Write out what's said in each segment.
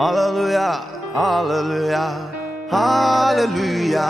Hallelujah, hallelujah, hallelujah.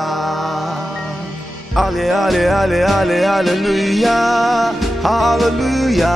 Alle, alle, alle, alle, hallelujah, hallelujah.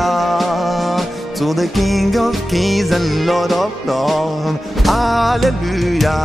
To the King of Kings and Lord of Lords, hallelujah.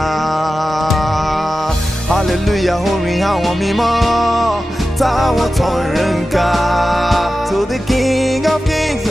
Hallelujah, orin àwọn mímọ́ táwọn tọrin. To the King of Kings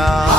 down.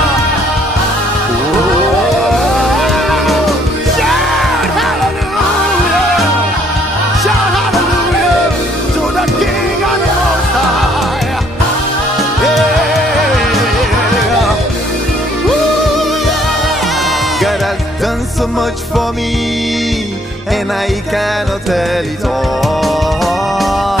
so much for me, and I cannot tell it all.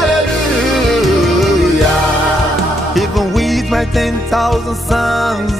Hallelujah. Even with my 10,000 songs,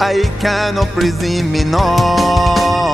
I cannot praise him enough.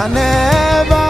I never.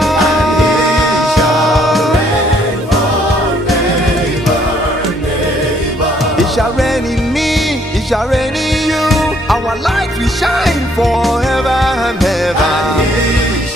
shall reign in me, it shall reign in you. Our light will shine forever and ever.